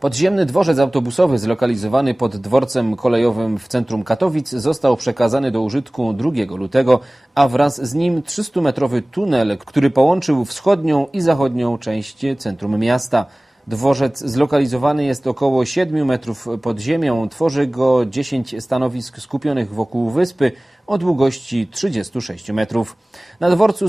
Podziemny dworzec autobusowy zlokalizowany pod dworcem kolejowym w centrum Katowic został przekazany do użytku 2 lutego, a wraz z nim 300-metrowy tunel, który połączył wschodnią i zachodnią część centrum miasta. Dworzec zlokalizowany jest około 7 metrów pod ziemią. Tworzy go 10 stanowisk skupionych wokół wyspy o długości 36 metrów. Na dworcu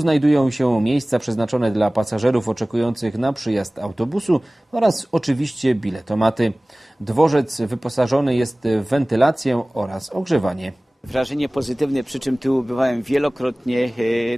znajdują się miejsca przeznaczone dla pasażerów oczekujących na przyjazd autobusu oraz oczywiście biletomaty. Dworzec wyposażony jest w wentylację oraz ogrzewanie. Wrażenie pozytywne, przy czym tu bywałem wielokrotnie e,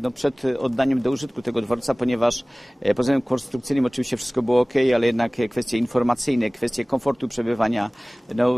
no, przed oddaniem do użytku tego dworca, ponieważ e, pod względem konstrukcyjnym oczywiście wszystko było ok, ale jednak kwestie informacyjne, kwestie komfortu przebywania no,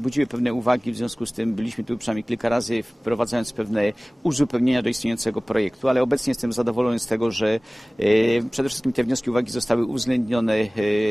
budziły pewne uwagi, w związku z tym byliśmy tu przynajmniej kilka razy wprowadzając pewne uzupełnienia do istniejącego projektu, ale obecnie jestem zadowolony z tego, że e, przede wszystkim te wnioski, uwagi zostały uwzględnione,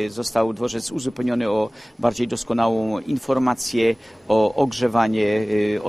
został dworzec uzupełniony o bardziej doskonałą informację, o ogrzewanie, e,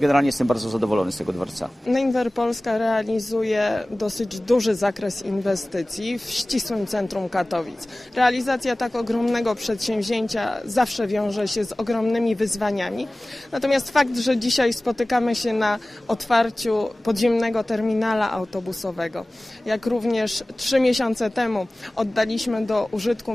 Generalnie jestem bardzo zadowolony z tego dworca. Neinwer Polska realizuje dosyć duży zakres inwestycji w ścisłym centrum Katowic. Realizacja tak ogromnego przedsięwzięcia zawsze wiąże się z ogromnymi wyzwaniami. Natomiast fakt, że dzisiaj spotykamy się na otwarciu podziemnego terminala autobusowego, jak również trzy miesiące temu oddaliśmy do użytku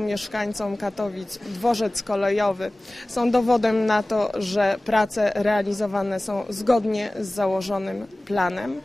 mieszkańcom Katowic dworzec kolejowy, są dowodem na to, że prace realizowane są zgodnie z założonym planem.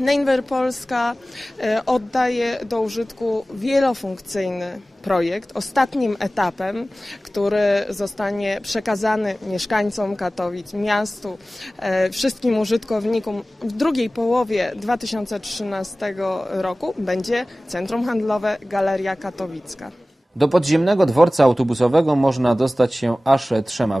Neinwer Polska e, oddaje do użytku wielofunkcyjny projekt. Ostatnim etapem, który zostanie przekazany mieszkańcom Katowic, miastu, e, wszystkim użytkownikom w drugiej połowie 2013 roku będzie Centrum Handlowe Galeria Katowicka. Do podziemnego dworca autobusowego można dostać się aż trzema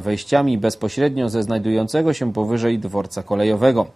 wejściami bezpośrednio ze znajdującego się powyżej dworca kolejowego.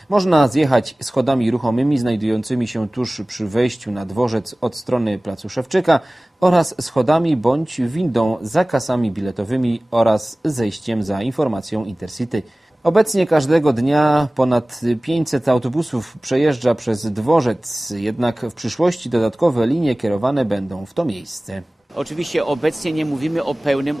Można zjechać schodami ruchomymi znajdującymi się tuż przy wejściu na dworzec od strony Placu Szewczyka oraz schodami bądź windą za kasami biletowymi oraz zejściem za informacją Intercity. Obecnie każdego dnia ponad 500 autobusów przejeżdża przez dworzec, jednak w przyszłości dodatkowe linie kierowane będą w to miejsce. Oczywiście obecnie nie mówimy o pełnym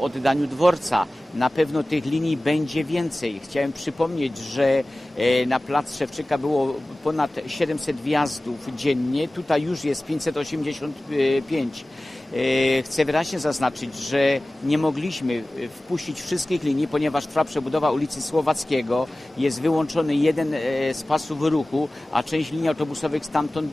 oddaniu dworca. Na pewno tych linii będzie więcej. Chciałem przypomnieć, że e, na plac Szewczyka było ponad 700 wjazdów dziennie. Tutaj już jest 585. E, Chcę wyraźnie zaznaczyć, że nie mogliśmy e, wpuścić wszystkich linii, ponieważ trwa przebudowa ulicy Słowackiego. Jest wyłączony jeden z pasów ruchu, a część linii autobusowych stamtąd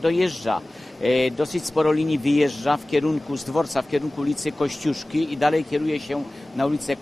dojeżdża. Dosyć sporo linii wyjeżdża w kierunku z dworca, w kierunku ulicy Kościuszki i dalej kieruje się na ulicę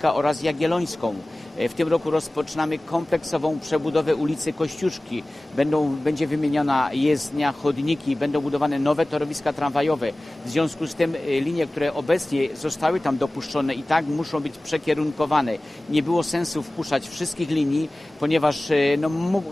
Kopernika oraz Jagiellońską. E, W tym roku rozpoczynamy kompleksową przebudowę ulicy Kościuszki. Będą, będzie wymieniona jezdnia, chodniki, będą budowane nowe torowiska tramwajowe. W związku z tym e, linie, które obecnie zostały tam dopuszczone i tak muszą być przekierunkowane. Nie było sensu wpuszczać wszystkich linii, ponieważ e, no, mógł,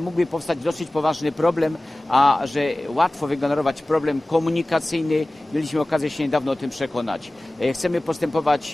mógłby powstać dosyć poważny problem, a że łatwo wygenerować problem komunikacyjny, mieliśmy okazję się niedawno o tym przekonać. Chcemy postępować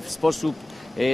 w sposób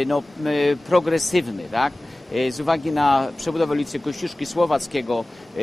no, m, progresywny, tak? E, Z uwagi na przebudowę ulicy Kościuszki Słowackiego, e,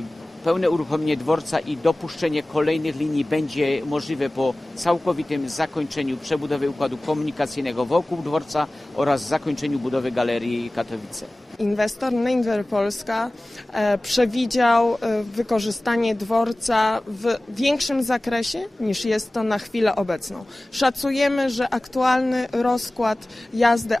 pełne uruchomienie dworca i dopuszczenie kolejnych linii będzie możliwe po całkowitym zakończeniu przebudowy układu komunikacyjnego wokół dworca oraz zakończeniu budowy galerii Katowice. Inwestor Neinwer Polska e, przewidział e, wykorzystanie dworca w większym zakresie niż jest to na chwilę obecną. Szacujemy, że aktualny rozkład jazdy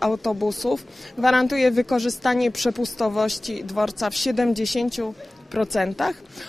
autobusów gwarantuje wykorzystanie przepustowości dworca w 70%.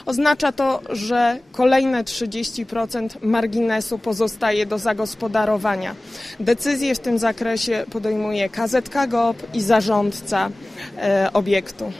Oznacza to, że kolejne 30% marginesu pozostaje do zagospodarowania. Decyzje w tym zakresie podejmuje KZK GOP i zarządca e, obiektu.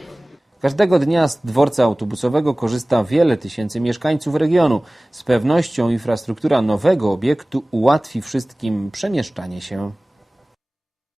Każdego dnia z dworca autobusowego korzysta wiele tysięcy mieszkańców regionu. Z pewnością infrastruktura nowego obiektu ułatwi wszystkim przemieszczanie się.